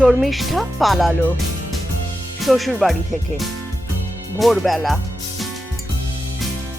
শর্মিষ্ঠা পালালো শ্বশুর বাড়ি থেকে, ভোরবেলা।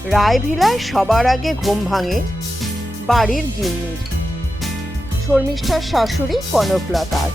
রায়ভিলায় সবার আগে ঘুম ভাঙে বাড়ির গিন্নির। শর্মিষ্ঠার শাশুড়ি কনকলতার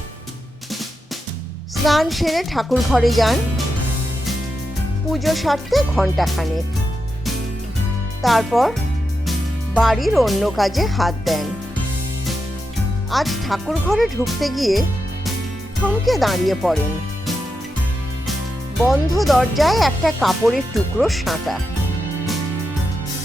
স্নান সেরে ঠাকুর ঘরে যান। পুজো সারতে ঘণ্টাখানেক। তারপর বাড়ির অন্য কাজে হাত দেন। আজ ঠাকুর ঘরে ঢুকতে গিয়ে থমকে দাঁড়িয়ে পড়েন। বন্ধ দরজায় একটা কাপড়ের টুকরো সাঁটা।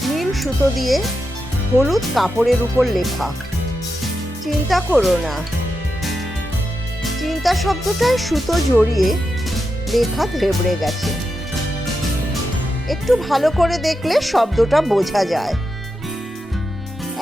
নীল সুতো দিয়ে হলুদ কাপড়ের উপর লেখা, চিন্তা করো না। চিন্তা শব্দটায় সুতো জড়িয়ে লেখা ধেবড়ে গেছে। একটু ভালো করে দেখলে শব্দটা বোঝা যায়।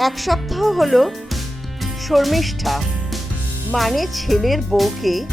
এক সপ্তাহ হলো শর্মিষ্ঠা। মানে ছেলের বউকে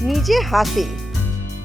নিজে হাতে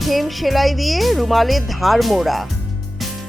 হেম সেলাই দিয়ে রুমালের ধার মোড়া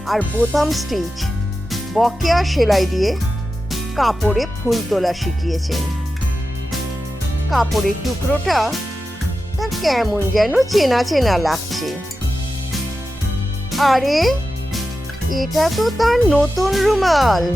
আর বোতাম স্টিচ, বকেয়া সেলাই দিয়ে কাপড়ে ফুল তোলা শিখিয়েছেন। কাপড়ের টুকরোটা তার কেমন যেন চেনা চেনা লাগছে। আরে, এটা তো তার নতুন রুমাল।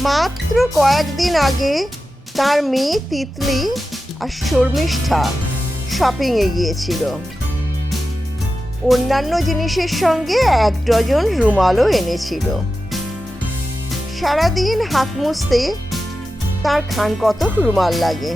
মাত্র কয়েকদিন আগে তার মেয়ে তিতলি আর শর্মিষ্ঠা শপিংয়ে গিয়েছিল। অন্যান্য জিনিসের সঙ্গে এক ডজন রুমালও এনেছিল। সারাদিন হাত মুছতে তার খান কতক রুমাল লাগে।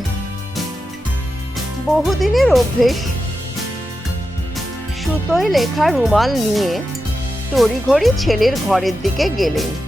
বহুদিনের অভ্যেস। সুতোয় লেখা রুমাল নিয়ে তড়িঘড়ি ছেলের ঘরের দিকে গেলেন।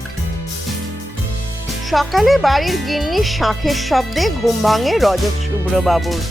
সকালে বাড়ির গিন্নির শাঁখের শব্দে ঘুম ভাঙে রজত শুভ্র বাবুর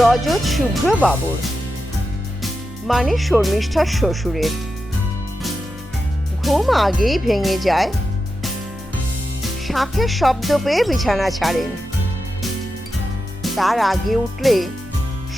রজত শুভ্র বাবুর মানে শর্মিষ্ঠার শ্বশুরের। ঘুম আগেই ভেঙে যায়। শাঁখের শব্দ পেয়ে বিছানা ছাড়েন। তার আগে উঠলে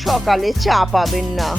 সকালে চা পাবেন না।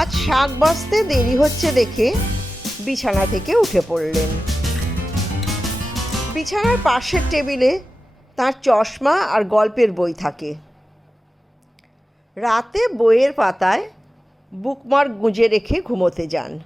আজ শাক বাজতে দেরি হচ্ছে দেখে বিছানা থেকে উঠে পড়লেন। বিছানার পাশের টেবিলে তার চশমা আর গল্পের বই থাকে। রাতে বইয়ের পাতায় বুকমার্ক গুঁজে রেখে ঘুমোতে যান।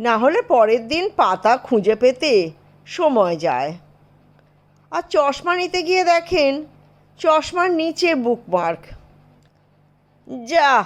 না হলে পরের দিন পাতা খুঁজে পেতে সময় যায়। আর চশমা নিতে গিয়ে দেখেন চশমার নিচে বুকমার্ক। যা,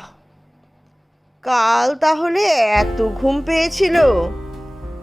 কাল তাহলে এত ঘুম পেয়েছিল।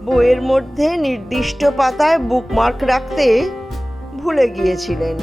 বইয়ের মধ্যে নির্দিষ্ট পাতায় বুকমার্ক রাখতে ভুলে গিয়েছিলেন।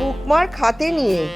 বুকমার্ক হাতে নিয়ে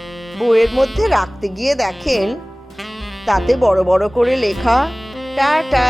বইয়ের মধ্যে রাখতে গিয়ে দেখেন, তাতে বড় বড় করে লেখা, টাটা।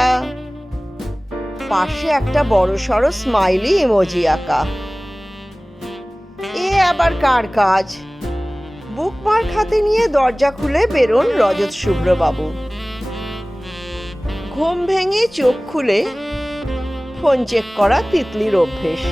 পাশে একটা বড় সড়ো স্মাইলি ইমোজি আঁকা। এ আবার কার কাজ? বুকমার্ক হাতে নিয়ে দরজা খুলে বেরোন রজত শুভ্রবাবু ঘুম ভেঙে চোখ খুলে ফোন চেক করা তিতলির অভ্যেস।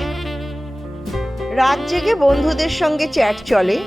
রাত জেগে বন্ধুদের সঙ্গে চ্যাট চলে।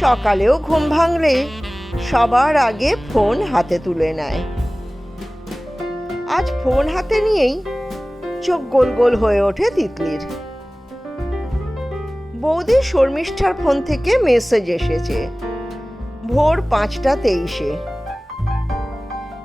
সকালেও ঘুম ভাঙলে সবার আগে ফোন হাতে তুলে নেয়। আজ ফোন হাতে নিয়েই চোখ গোল গোল হয়ে ওঠে তিতলির। বৌদি শর্মিষ্ঠার ফোন থেকে মেসেজ এসেছে। ভোর পাঁচটা তেইশে।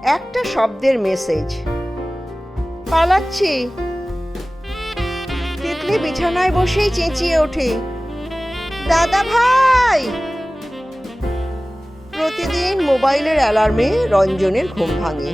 একটা শব্দের মেসেজ পালাচ্ছি। তিতলি বিছানায় বসেই চেঁচিয়ে ওঠে। দাদা ভাই! প্রতিদিন মোবাইলের অ্যালার্মে রঞ্জনের ঘুম ভাঙে।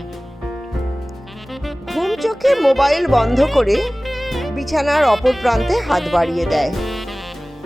ঘুম চোখে মোবাইল বন্ধ করে বিছানার অপর প্রান্তে হাত বাড়িয়ে দেয়।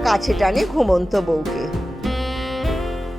কাছে টানে ঘুমন্ত বউকে।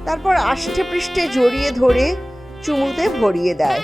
তারপর আষ্টে পৃষ্ঠে জড়িয়ে ধরে চুমুতে ভরিয়ে দেয়।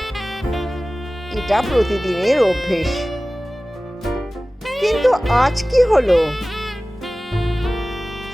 এটা প্রতিদিনের অভ্যেস। কিন্তু আজ কি হলো?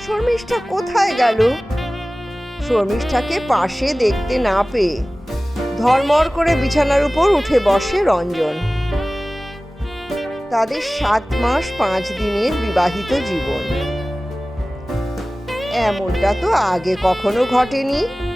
শর্মিষ্ঠা কোথায় গেল? শর্মিষ্ঠাকে পাশে দেখতে না পেয়ে ধর্মর করে বিছানার উপর উঠে বসে রঞ্জন। তাদের সাত মাস পাঁচ দিনের বিবাহিত জীবন। এমনটা তো আগে কখনো ঘটেনি।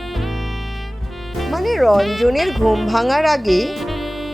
মানে রঞ্জনের ঘুম ভাঙার আগে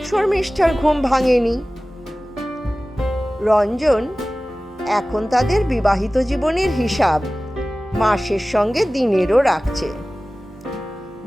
শর্মিষ্ঠার ঘুম ভাঙেনি। রঞ্জন এখন তাদের বিবাহিত জীবনের হিসাব মাসের সঙ্গে দিনেরও রাখছে।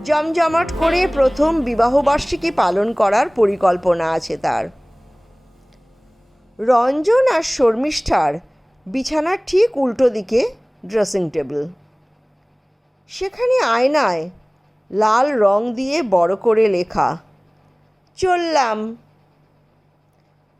জমজমাট করে প্রথম বিবাহবার্ষিকী পালন করার পরিকল্পনা আছে তার। রঞ্জন আর শর্মিষ্ঠার বিছানার ঠিক উল্টো দিকে ড্রেসিং টেবিল। সেখানে আয়নায় লাল রং দিয়ে বড় করে লেখা। চললাম।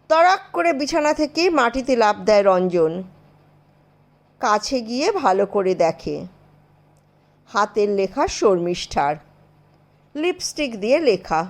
তড়াক করে বিছানা থেকে মাটিতে লাফ দেয় রঞ্জন। কাছে গিয়ে ভালো করে দেখে। হাতের লেখা শর্মিষ্ঠার। লিপস্টিক দিয়ে লেখা।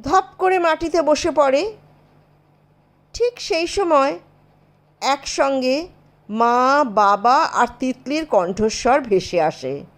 ধপ করে মাটিতে বসে পড়ে। ঠিক সেই সময় একসঙ্গে মা, বাবা আর তিতলির কণ্ঠস্বর ভেসে আসে।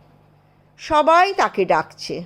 সবাই তাকে ডাকছে।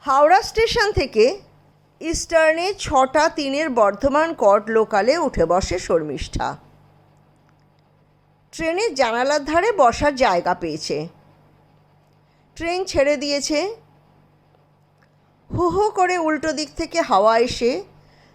হাওড়া স্টেশন থেকে ইস্টার্নে ছটা তিনের বর্ধমান কট লোকালে উঠে বসে শর্মিষ্ঠা। ট্রেনের জানালার ধারে বসার জায়গা পেয়েছে। ট্রেন ছেড়ে দিয়েছে। হু হু করে উল্টো দিক থেকে হাওয়া এসে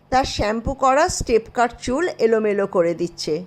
তার শ্যাম্পু করা স্টেপ চুল এলোমেলো করে দিচ্ছে।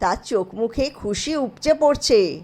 তার চোখ মুখে খুশি উপচে পড়ছে।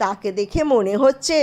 তাকে দেখে মনে হচ্ছে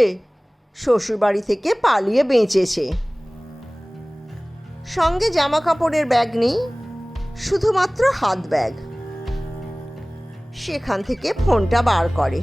শ্বশুরবাড়ি থেকে পালিয়ে বেঁচেছে। সঙ্গে জামা কাপড়ের ব্যাগ নেই, শুধুমাত্র হাত ব্যাগ। সেখান থেকে ফোনটা বার করে।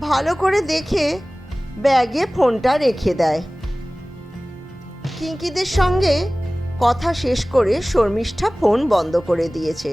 ভালো করে দেখে ব্যাগে ফোনটা রেখে দেয়। কিঙ্কিদের সঙ্গে কথা শেষ করে শর্মিষ্ঠা ফোন বন্ধ করে দিয়েছে।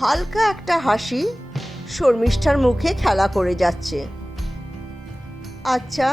হালকা একটা হাসি শর্মিষ্ঠার মুখে খেলা করে যাচ্ছে। আচ্ছা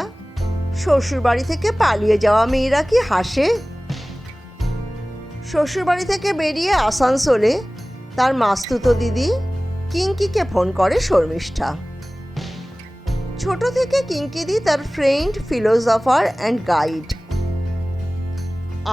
শ্বশুরবাড়ি থেকে পালিয়ে যাওয়া মেয়েরা কি হাসে? শ্বশুরবাড়ি থেকে বেরিয়ে আসানসোলে তার মাস্তুতো দিদি কিঙ্কিকে ফোন করে শর্মিষ্ঠা। ছোট থেকে কিঙ্কিদি তার ফ্রেন্ড, ফিলোসফার অ্যান্ড গাইড।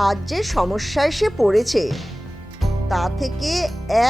আজ যে সমস্যায় সে পড়েছে, তা থেকে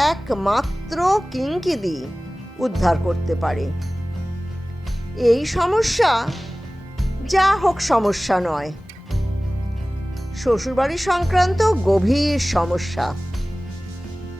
একমাত্র কিঙ্কিদি উদ্ধার করতে পারে। এই সমস্যা যা হোক সমস্যা নয়। শ্বশুরবাড়ি সংক্রান্ত গভীর সমস্যা।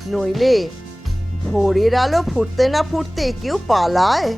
নইলে ভোরের আলো ফুটতে না ফুটতে কেউ পালায়।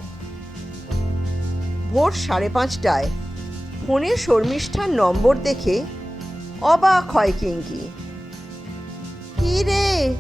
ভোর সাড়ে পাঁচটায় ফোনে শর্মিষ্ঠার নম্বর দেখে অবাক হয় কিঙ্কি। কি রে,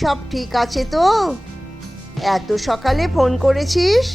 সব ঠিক আছে তো? এত সকালে ফোন করেছিস?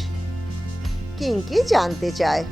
কিঙ্কি জানতে চায়।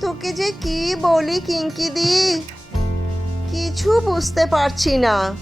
তোকে যে কি বলি কিঙ্কি দি? কিছু বুঝতে পারছি না,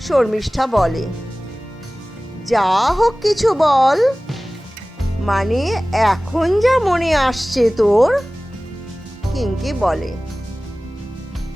শর্মিষ্ঠা বলে। যা হোক কিছু বল মানে এখন যা মনে আসছে তোর, কিঙ্কি বলে।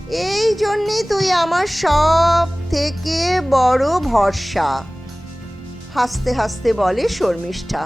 এই জন্যে তুই আমার সব থেকে বড় ভরসা। হাসতে হাসতে বলে শর্মিষ্ঠা।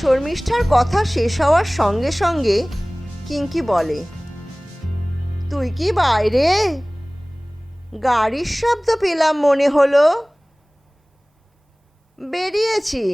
শর্মিষ্ঠার কথা শেষ হওয়ার সঙ্গে সঙ্গে কিঙ্কি বলে, তুই কি বাইরে? গাড়ির শব্দ পেলাম মনে হলো। বেরিয়েছি,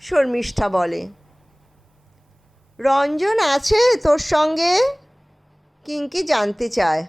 শর্মিষ্ঠা বলে। রঞ্জন আছে তোর সঙ্গে? কিঙ্কি জানতে চায়।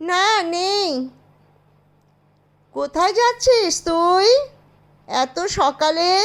না, নেই। কোথায় যাচ্ছিস তুই? এত সকালে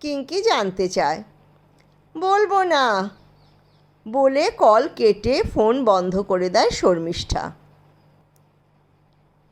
কিঙ্কি জানতে চায়। বলব না। বলে কল কেটে ফোন বন্ধ করে দেয় শর্মিষ্ঠা।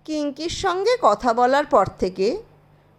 কিঙ্কির সঙ্গে কথা বলার পর থেকে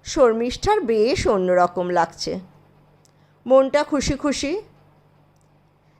শর্মিষ্ঠার বেশ অন্যরকম লাগছে। মনটা খুশি খুশি।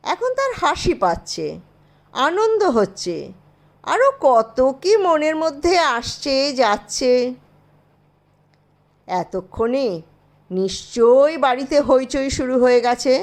এখন তার হাসি পাচ্ছে, আনন্দ হচ্ছে। আরও কত কি মনের মধ্যে আসছে, যাচ্ছে। এতক্ষণে নিশ্চয়ই বাড়িতে হইচই শুরু হয়ে গেছে।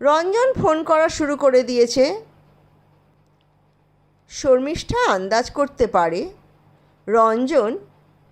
রঞ্জন ফোন করা শুরু করে দিয়েছে। শর্মিষ্ঠা আন্দাজ করতে পারে, রঞ্জন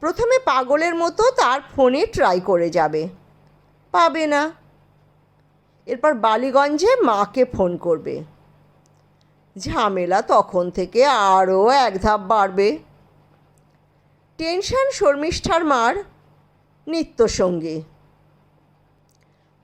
প্রথমে পাগলের মতো তার ফোনে ট্রাই করে যাবে। পাবে না। এরপর বালিগঞ্জে মাকে ফোন করবে। ঝামেলা তখন থেকে আরও এক ধাপ বাড়বে। টেনশন শর্মিষ্ঠার মার নিত্যসঙ্গী।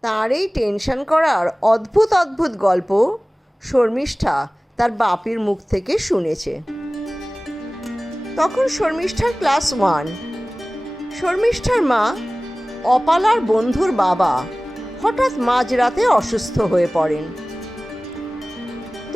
তার এই টেনশন করার অদ্ভুত অদ্ভুত গল্প শর্মিষ্ঠা তার বাপির মুখ থেকে শুনেছে। তখন শর্মিষ্ঠার ক্লাস ওয়ান। শর্মিষ্ঠার মা অপালার বন্ধুর বাবা হঠাৎ মাঝরাতে অসুস্থ হয়ে পড়েন।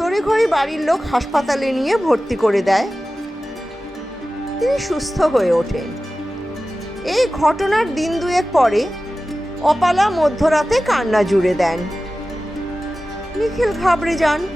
তড়িঘড়ি বাড়ির লোক হাসপাতালে নিয়ে ভর্তি করে দেয়। তিনি সুস্থ হয়ে ওঠেন। এই ঘটনার দিন দুয়েক পরে অপালা মধ্যরাতে কান্না জুড়ে দেন। নিখিল ঘাবড়ে যান।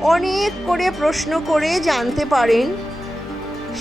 অনেক করে প্রশ্ন করে জানতে পারেন,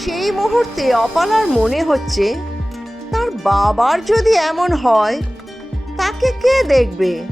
সেই মুহূর্তে অপালার মনে হচ্ছে, তার বাবার যদি এমন হয়, তাকে কে দেখবে?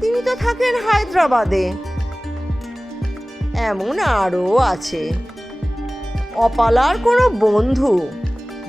তিনি তো থাকেন হায়দ্রাবাদে। এমন আরও আছে। অপালার কোনো বন্ধু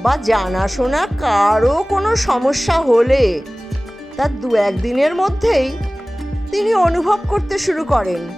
বা জানাশোনা কারও কোনো সমস্যা হলে তার দু একদিনের মধ্যেই তিনি অনুভব করতে শুরু করেন।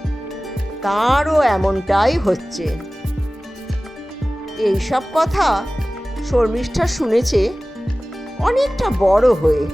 তাঁরও এমনটাই হচ্ছে। এইসব কথা শর্মিষ্ঠা শুনেছে অনেকটা বড় হয়ে।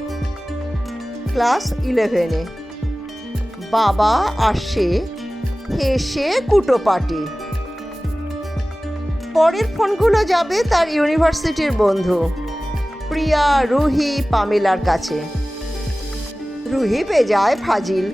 ক্লাস ইলেভেনে। বাবা আসে হেসে কুটোপাটি পরের ফোনগুলো যাবে তার ইউনিভার্সিটির বন্ধু, প্রিয়া রুহি পামেলার কাছে। রুহি যায় ফাজিল।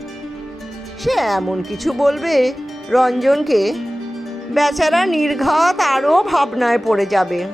সে এমন কিছু বলবে রঞ্জনকে, বেচারা নির্ঘাত আরও ভাবনায় পড়ে যাবে।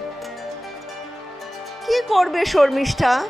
কি করবে শর্মিষ্ঠা?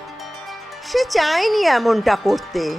সে চায়নি এমনটা করতে।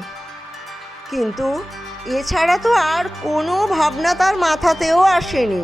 কিন্তু এছাড়া তো আর কোনো ভাবনা তার মাথাতেও আসেনি।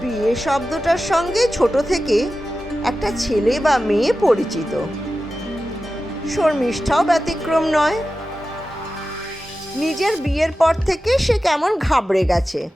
বিয়ে শব্দটার সঙ্গে ছোট থেকে একটা ছেলে বা মেয়ে পরিচিত। শর্মিষ্ঠাও ব্যতিক্রম নয়। নিজের বিয়ের পর থেকে সে কেমন ঘাবড়ে গেছে।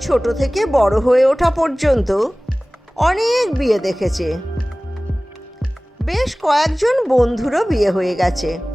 ছোট থেকে বড় হয়ে ওঠা পর্যন্ত অনেক বিয়ে দেখেছে। বেশ কয়েকজন বন্ধুরও বিয়ে হয়ে গেছে।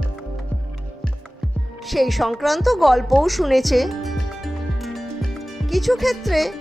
সেই সংক্রান্ত গল্পও শুনেছে। কিছু ক্ষেত্রে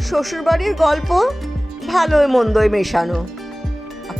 শ্বশুরবাড়ির গল্প ভালোই মন্দই মেশানো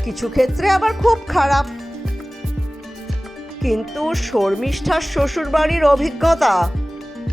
কিছু ক্ষেত্রে আবার খুব খারাপ। কিন্তু শর্মিষ্ঠার শ্বশুরবাড়ির অভিজ্ঞতা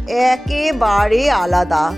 একেবারে আলাদা।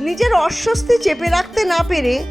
নিজের অস্বস্তি চেপে রাখতে না পেরে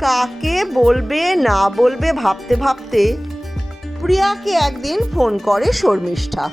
কাকে বলবে না বলবে ভাবতে ভাবতে প্রিয়াকে একদিন ফোন করে শর্মিষ্ঠা।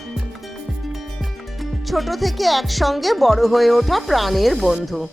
ছোট থেকে একসঙ্গে বড় হয়ে ওঠা প্রাণের বন্ধু।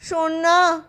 শোন না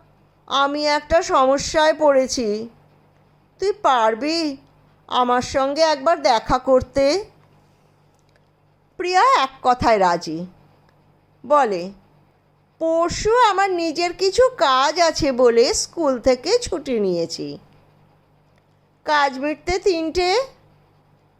আমি একটা সমস্যায় পড়েছি। তুই পারবি আমার সঙ্গে একবার দেখা করতে? প্রিয়া এক কথায় রাজি। বলে, পরশু আমার নিজের কিছু কাজ আছে বলে স্কুল থেকে ছুটি নিয়েছি। কাজ মিটতে তিনটে,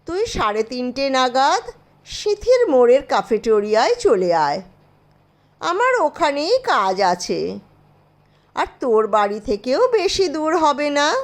তুই সাড়ে তিনটে নাগাদ সিথির মোড়ের কাফেটেরিয়ায় চলে আয়। আমার ওখানেই কাজ আছে। আর তোর বাড়ি থেকেও বেশি দূর হবে না।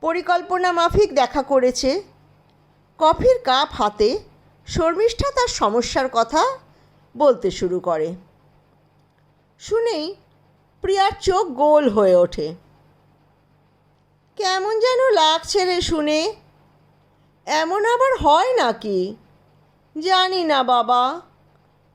পরিকল্পনা মাফিক দেখা করেছে। কফির কাপ হাতে শর্মিষ্ঠা তার সমস্যার কথা বলতে শুরু করে। শুনেই প্রিয়ার চোখ গোল হয়ে ওঠে। যেন লাগছে রে শুনে। এমন আবার হয় নাকি? জানি না বাবা,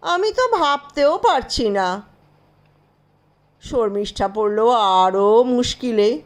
আমি তো ভাবতেও পারছি না। শর্মিষ্ঠা পড়ল আরও মুশকিলে।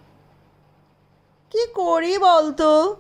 কি করি বলতো?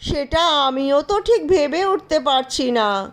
সেটা আমিও তো ঠিক ভেবে উঠতে পারছি না।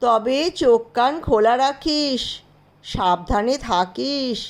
তবে চোখ কান খোলা রাখিস, সাবধানে থাকিস।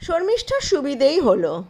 শর্মিষ্ঠার সুবিধেই হলো।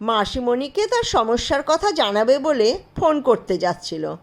মাসিমণিকে তার সমস্যার কথা জানাবে বলে ফোন করতে যাচ্ছিল।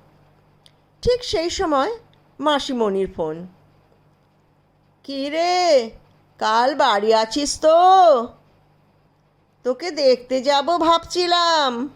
ঠিক সেই সময় মাসিমণির ফোন। কী রে, কাল বাড়ি আছিস তো? তোকে দেখতে যাব ভাবছিলাম।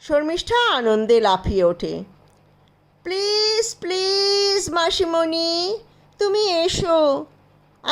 শর্মিষ্ঠা আনন্দে লাফিয়ে ওঠে। প্লিজ প্লিজ মাসিমণি, তুমি এসো।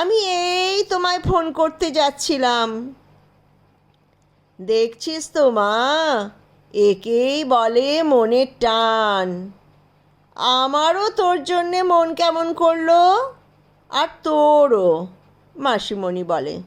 আমি এই তোমায় ফোন করতে যাচ্ছিলাম। দেখছিস তো মা, একেই বলে মনের টান। আমারও তোর জন্যে মন কেমন করল? আর তোরও, মাসিমণি বলে।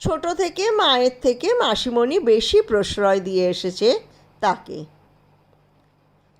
ছোট থেকে মায়ের থেকে মাসিমণি বেশি প্রশ্রয় দিয়ে এসেছে তাকে।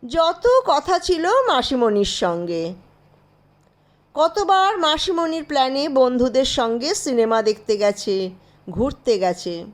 যত কথা ছিল মাসিমণির সঙ্গে। কতবার মাসিমণির প্ল্যানে বন্ধুদের সঙ্গে সিনেমা দেখতে গেছে, ঘুরতে গেছে?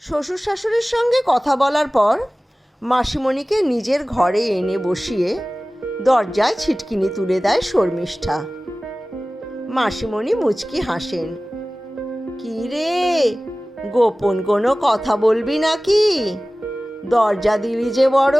শ্বশুর শাশুড়ির সঙ্গে কথা বলার পর মাসিমণিকে নিজের ঘরে এনে বসিয়ে দরজায় ছিটকিনি তুলে দেয় শর্মিষ্ঠা। মাসিমণি মুচকি হাসেন। কি রে, গোপন কোনো কথা বলবি নাকি? দরজা দিলি যে বড়?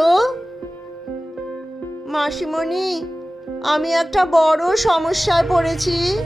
মাসিমণি আমি একটা বড় সমস্যায় পড়েছি।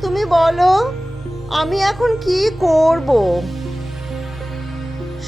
তুমি বলো, আমি এখন কি করব?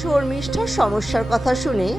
শর্মিষ্ঠার সমস্যার কথা শুনে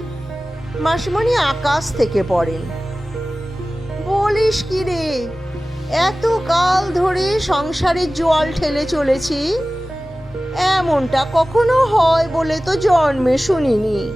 মাসিমণি আকাশ থেকে পড়েন। বলিস কি রে, এত কাল ধরে সংসারের জল ঠেলে চলেছি, এমনটা কখনো হয় বলে তো জন্মে শুনিনি।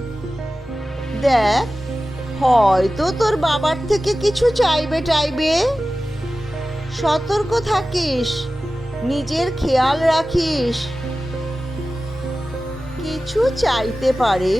দেখ হয়তো তোর বাবার থেকে কিছু চাইবে, টাইবে। সতর্ক থাকিস, নিজের খেয়াল রাখিস। কিছু চাইতে পারে,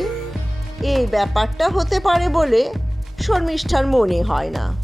এই ব্যাপারটা হতে পারে বলে শর্মিষ্ঠার মনে হয় না।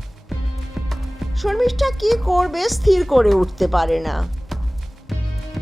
শর্মিষ্ঠা কি করবে স্থির করে উঠতে পারে না।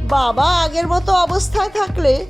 বাবা আগের মতো অবস্থায় থাকলে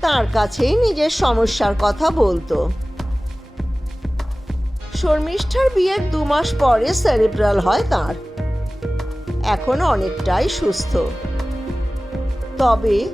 তার কাছেই নিজের সমস্যার কথা বলতো। শর্মিষ্ঠার বিয়ের দু মাস পরে সেরিব্রাল হয় তার। এখন অনেকটাই সুস্থ। তবে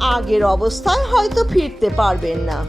আগের অবস্থায় হয়তো ফিরতে পারবেন না।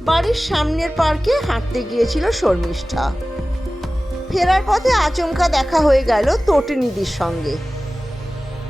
বাড়ির সামনের পার্কে হাঁটতে গিয়েছিল শর্মিষ্ঠা। ফেরার পথে আচমকা দেখা হয়ে গেল তটিনিদির সঙ্গে।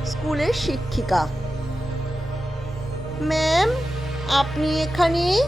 স্কুলের শিক্ষিকা। ম্যাম, আপনি এখানে?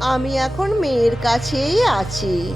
আমি এখন মেয়ের কাছেই আছি।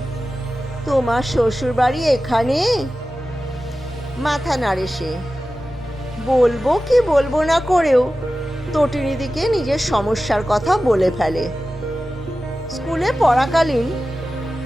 তোমার শ্বশুর বাড়ি এখানে? মাথা নাড়ে সে। বলব কি বলব না করেও তটিনিদিকে নিজের সমস্যার কথা বলে ফেলে। স্কুলে পড়াকালীন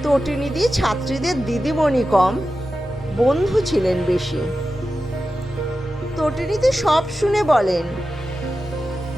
তটিনিধি ছাত্রীদের দিদিমণি কম, বন্ধু ছিলেন বেশি। তটিনিধি সব শুনে বলেন,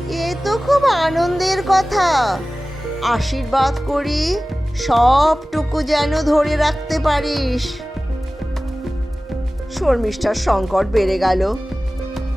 এ তো খুব আনন্দের কথা। আশীর্বাদ করি, সবটুকু যেন ধরে রাখতে পারিস। শর্মিষ্ঠার সংকট বেড়ে গেল।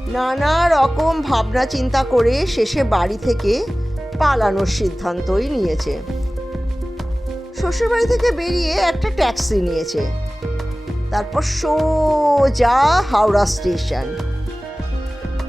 নানা রকম ভাবনা চিন্তা করে শেষে বাড়ি থেকে পালানোর সিদ্ধান্তই নিয়েছে। শ্বশুরবাড়ি থেকে বেরিয়ে একটা ট্যাক্সি নিয়েছে। তারপর সোজা হাওড়া স্টেশন।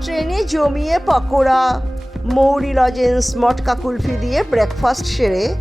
ট্রেনে জমিয়ে পকোড়া মৌরি লজেন্স মটকা কুলফি দিয়ে ব্রেকফাস্ট সেরে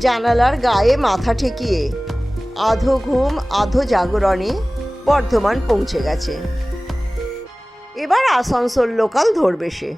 জানালার গায়ে মাথা ঠেকিয়ে আধো ঘুম, আধো জাগরণে বর্ধমান পৌঁছে গেছে। এবার আসানসোল লোকাল ধরবে সে।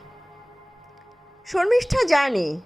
শর্মিষ্ঠা জানে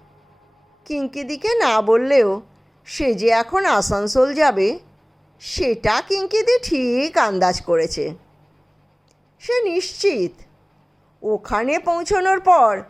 কিঙ্কিদিকে না বললেও সে যে এখন আসানসোল যাবে, সেটা কিঙ্কিদি ঠিক আন্দাজ করেছে। সে নিশ্চিত, ওখানে পৌঁছানোর পর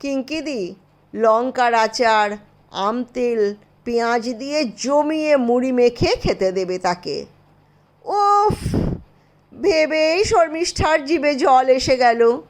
কিঙ্কিদি লঙ্কার আচার, আম তেল, পেঁয়াজ দিয়ে জমিয়ে মুড়ি মেখে খেতে দেবে তাকে। ওফ, ভেবেই শর্মিষ্ঠার জিভে জল এসে গেল।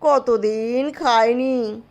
কতদিন খায়নি।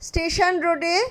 স্টেশন রোডে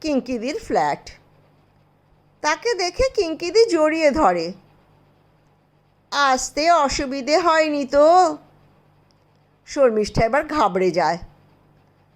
কিঙ্কিদির ফ্ল্যাট। তাকে দেখে কিঙ্কিদি জড়িয়ে ধরে। আসতে অসুবিধে হয়নি তো। শর্মিষ্ঠা এবার ঘাবড়ে যায়।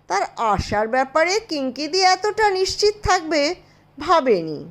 তার আসার ব্যাপারে কিঙ্কিদি এতটা নিশ্চিত থাকবে, ভাবেনি।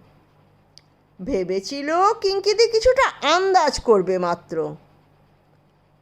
ভেবেছিল কিঙ্কিদি কিছুটা আন্দাজ করবে মাত্র।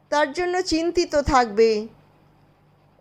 তার জন্য চিন্তিত থাকবে।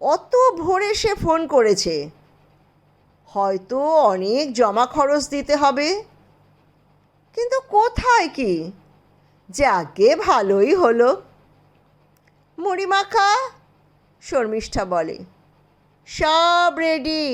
অত ভোরে সে ফোন করেছে। হয়তো অনেক জমা খরচ দিতে হবে। কিন্তু কোথায় কি? যাকে ভালোই হলো। মুড়ি মাখা শর্মিষ্ঠা বলে। সব রেডি।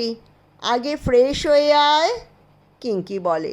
আগে ফ্রেশ হয়ে আয়, কিঙ্কি বলে।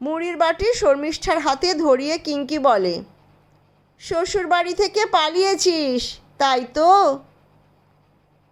মুড়ির বাটি শর্মিষ্ঠার হাতে ধরিয়ে কিঙ্কি বলে শ্বশুর বাড়ি থেকে পালিয়েছিস, তাই তো?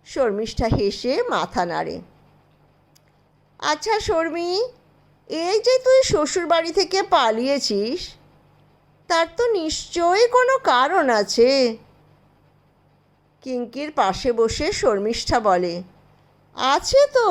শর্মিষ্ঠা হেসে মাথা নাড়ে। আচ্ছা শর্মি, এই যে তুই শ্বশুর বাড়ি থেকে পালিয়েছিস, তার তো নিশ্চয়ই কোনো কারণ আছে। কিঙ্কির পাশে বসে শর্মিষ্ঠা বলে, আছে তো।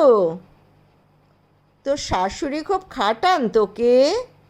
তো শাশুড়ি খুব খাটান তোকে,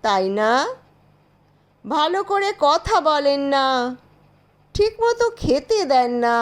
তাই না? ভালো করে কথা বলেন না, ঠিকমতো খেতে দেন না।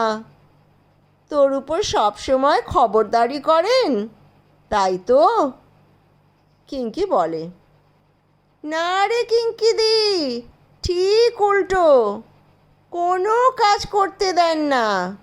তোর উপর সবসময় খবরদারি করেন, তাই তো? কিঙ্কি বলে, না রে কিঙ্কি দি ঠিক উল্টো। কোনো কাজ করতে দেন না।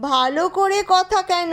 ভালো করে কথা কেন?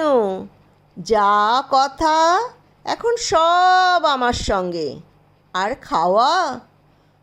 যা কথা, এখন সব আমার সঙ্গে। আর খাওয়া?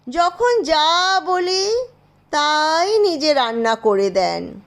যখন যা বলি, তাই নিজে রান্না করে দেন।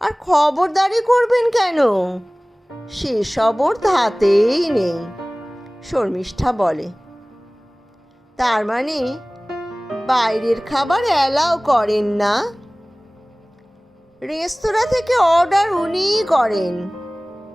আর খবরদারি করবেন কেন? সেসব ওর ধাতেই নেই, শর্মিষ্ঠা বলে। তার মানে বাইরের খাবার অ্যালাও করেন না। রেস্তোরাঁ থেকে অর্ডার উনিই করেন।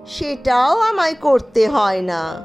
সেটাও আমায় করতে হয় না।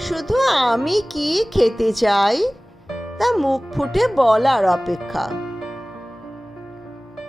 শুধু আমি কি খেতে চাই, তা মুখ ফুটে বলার অপেক্ষা।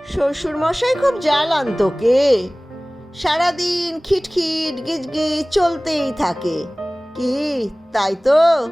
শ্বশুরমশাই খুব জ্বালান তোকে। সারাদিন খিটখিট, গিজগিজ চলতেই থাকে। কি, তাই তো?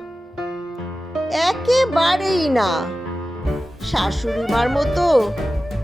একেবারেই না। শাশুড়ি মার মতো।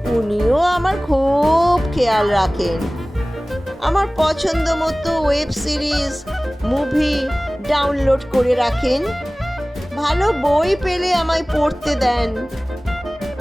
উনিও আমার খুব খেয়াল রাখেন। আমার পছন্দ মতো ওয়েব সিরিজ, মুভি ডাউনলোড করে রাখেন। ভালো বই পেলে আমায় পড়তে দেন।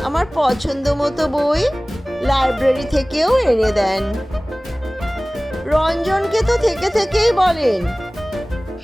আমার পছন্দ মতো বই লাইব্রেরি থেকেও এনে দেন। রঞ্জনকে তো থেকে থেকেই বলেন।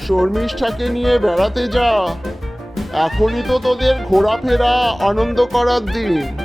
শর্মিষ্ঠাকে নিয়ে বেড়াতে যা। এখনই তো তোদের ঘোরাফেরা আনন্দ করার দিন।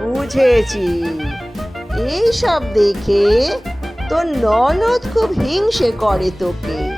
বুঝেছি। এই সব দেখে তোর ননদ খুব হিংসে করে তোকে।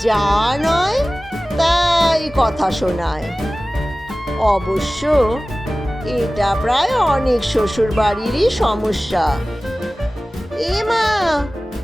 যা নয় তাই কথা শোনায়। অবশ্য এটা প্রায় অনেক শ্বশুর বাড়িরই সমস্যা। এ মা,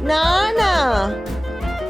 না না,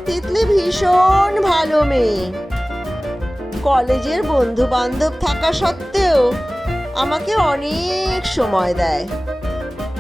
তিতলি ভীষণ ভালো মেয়ে। কলেজের বন্ধু বান্ধব থাকা সত্ত্বেও আমাকে অনেক সময় দেয়।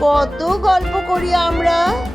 কত গল্প করি আমরা।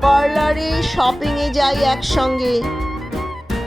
পার্লারে, শপিংয়ে যাই একসঙ্গে।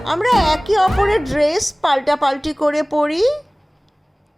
আমরা একে অপরের ড্রেস পাল্টাপাল্টি করে পরি।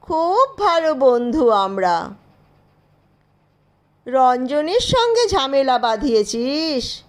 খুব ভালো বন্ধু আমরা। রঞ্জনের সঙ্গে ঝামেলা বাঁধিয়েছিস?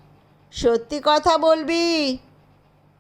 সত্যি কথা বলবি?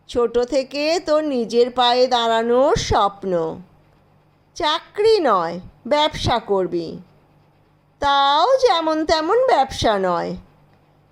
ছোট থেকে তোর নিজের পায়ে দাঁড়ানোর স্বপ্ন। চাকরি নয়, ব্যবসা করবি। তাও যেমন তেমন ব্যবসা নয়।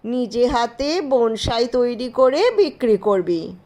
নিজে হাতে বনসাই তৈরি করে বিক্রি করবি।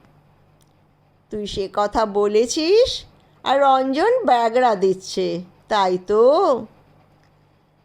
তুই সে কথা বলেছিস আর রঞ্জন ব্যাগরা দিচ্ছে, তাই তো?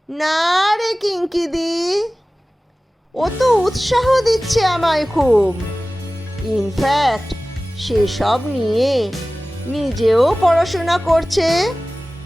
না রে কিঙ্কিদি ও তো উৎসাহ দিচ্ছে আমায় খুব। ইনফ্যাক্ট সেসব নিয়ে নিজেও পড়াশোনা করছে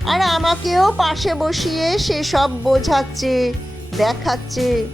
আর আমাকেও পাশে বসিয়ে সেসব বোঝাচ্ছে, দেখাচ্ছে।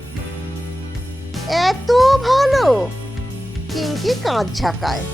এত ভালো? কিঙ্কি কাঁধ ঝাঁকায়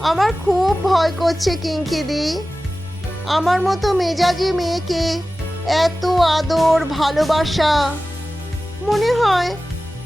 আমার খুব ভয় করছে কিঙ্কিদি আমার মতো মেজাজি মেয়েকে এত আদর, ভালোবাসা। মনে হয়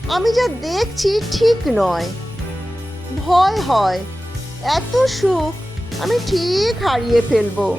আমি যা দেখছি ঠিক নয়। ভয় হয়। এত সুখ আমি ঠিক হারিয়ে ফেলব।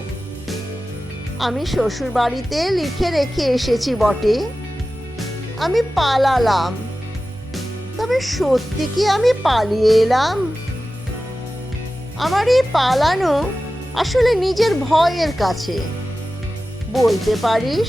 আমি শ্বশুর বাড়িতে লিখে রেখে এসেছি বটে। আমি পালালাম। তবে সত্যি কি আমি পালিয়ে এলাম? আমার এই পালানো আসলে নিজের ভয়ের কাছে। বলতে পারিস,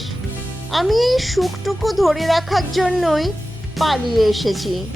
আমি এই সুখটুকু ধরে রাখার জন্যই পালিয়ে এসেছি।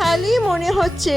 খালি মনে হচ্ছে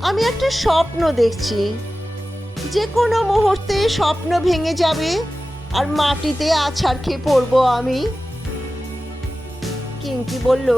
আমি একটা স্বপ্ন দেখছি। যে কোনো মুহূর্তে স্বপ্ন ভেঙে যাবে আর মাটিতে আছাড় খেয়ে পড়ব আমি। কিঙ্কি বলল,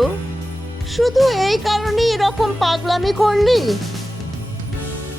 শুধু এই কারণেই এরকম পাগলামি করলি?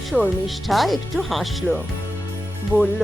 শর্মিষ্ঠা একটু হাসলো, বলল,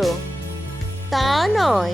তা নয়,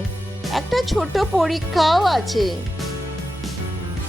একটা ছোট পরীক্ষাও আছে।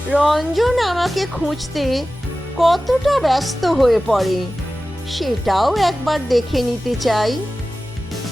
রঞ্জন আমাকে খুঁজতে কতটা ব্যস্ত হয়ে পড়ে, সেটাও একবার দেখে নিতে চাই।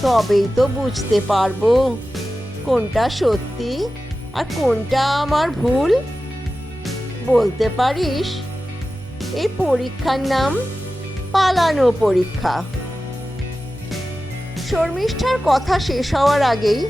তবেই তো বুঝতে পারব কোনটা সত্যি আর কোনটা আমার ভুল। বলতে পারিস, এই পরীক্ষার নাম পালানো পরীক্ষা। শর্মিষ্ঠার কথা শেষ হওয়ার আগেই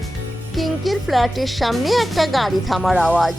কিঙ্কির ফ্ল্যাটের সামনে একটা গাড়ি থামার আওয়াজ।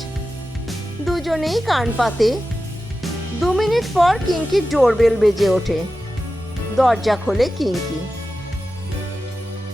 দুজনেই কান পাতে দু মিনিট পর কিঙ্কির ডোরবেল বেজে ওঠে। দরজা খোলে কিঙ্কি।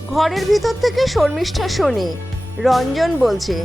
ঘরের ভিতর থেকে শর্মিষ্ঠা শোনে। রঞ্জন বলছে,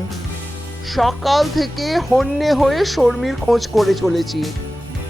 সকাল থেকে হন্যে হয়ে শর্মির খোঁজ করে চলেছি।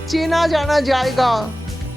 চেনা জানা জায়গা,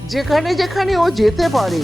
যেখানে যেখানে ও যেতে পারে,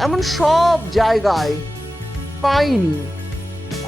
এমন সব জায়গায় পাইনি।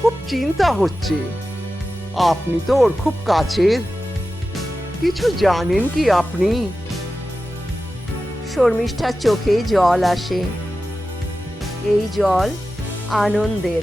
খুব চিন্তা হচ্ছে। আপনি তো ওর খুব কাছের। কিছু জানেন কি আপনি? শর্মিষ্ঠার চোখে জল আসে। এই জল আনন্দের।